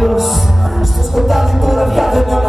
Dios. ascoltato in una via del mio